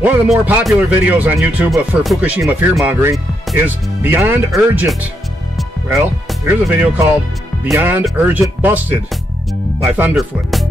One of the more popular videos on YouTube for Fukushima fearmongering is Beyond Urgent. Well, here's a video called Beyond Urgent Busted by Thunderfoot.